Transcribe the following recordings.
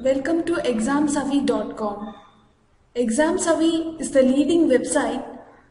Welcome to examsavvy.com. ExamSavvy is the leading website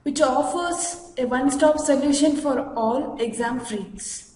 which offers a one-stop solution for all exam freaks.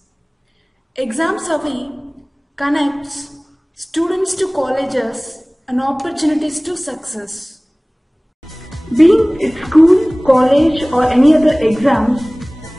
ExamSavvy connects students to colleges and opportunities to success. Being at school, college or any other exams,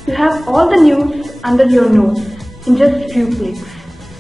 you have all the news under your nose in just few clicks.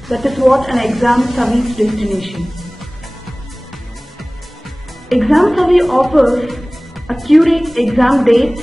That is what an exam savvy's destination. Exam Savvy offers accurate exam dates.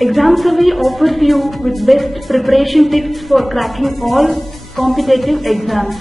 Exam Savvy offers you with best preparation tips for cracking all competitive exams.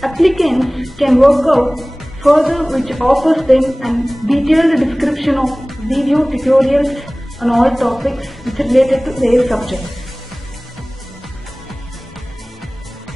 Applicants can work out further which offers them a detailed description of video tutorials on all topics related to their subjects.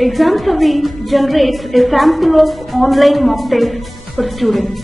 Exam Savvy generates a sample of online mock tests for students.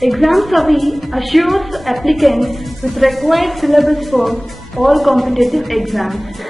Exam Savvy assures applicants with required syllabus for all competitive exams.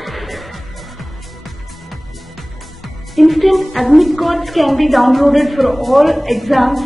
Instant admit cards can be downloaded for all exams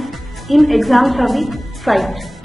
in Exam Savvy site.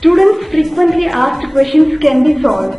Students frequently asked questions can be solved.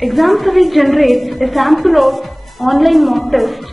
Exam Savvy generates a sample of online mock test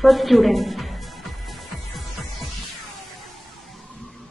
for students.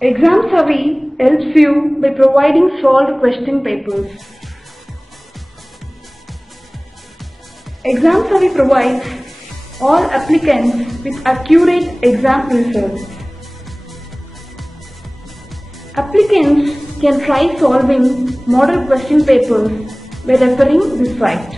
Exam Savvy helps you by providing solved question papers. Exam Savvy provides all applicants with accurate exam results. Applicants can try solving model question papers by referring this site.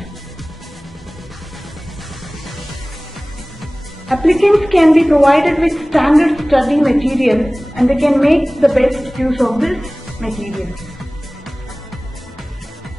Applicants can be provided with standard study material and they can make the best use of this material.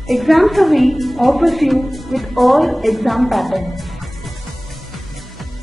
Exam Savvy offers you with all exam patterns.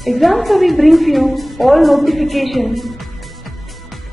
Exam Savvy brings you all notifications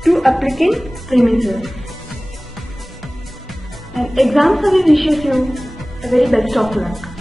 to applicant premises. And Exam Savvy wishes you a very best of luck.